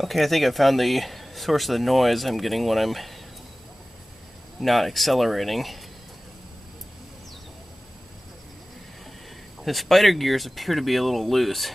Okay, I think I found the source of the noise I'm getting when I'm not accelerating. The spider gears appear to be a little loose.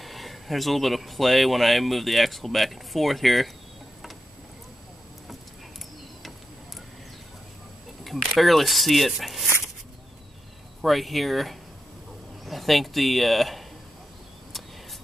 There's a little bit of play when I move the axle back and forth here. You can barely see it right here. I think the uh,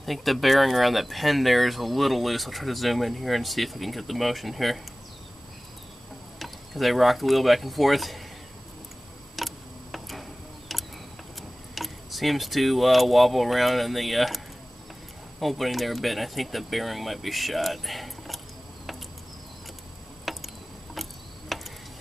I think the bearing around that pin there is a little loose. I'll try to zoom in here and see if I can get the motion here. As I rock the wheel back and forth. Seems to uh, wobble around in the uh, opening there a bit, and I think the bearing might be shot.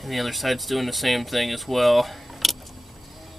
And the other side's doing the same thing as well.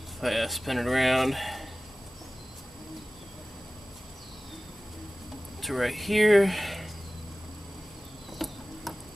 If I uh, spin it around. To right here.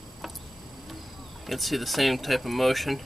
You can see the same type of motion.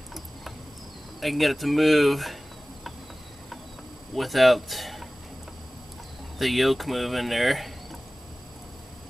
I can get it to move without the yoke moving there.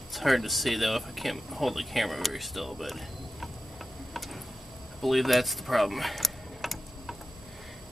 It's hard to see though if I can't hold the camera very still, but I believe that's the problem.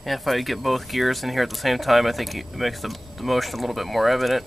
And if I get both gears in here at the same time, I think it makes the, the motion a little bit more evident.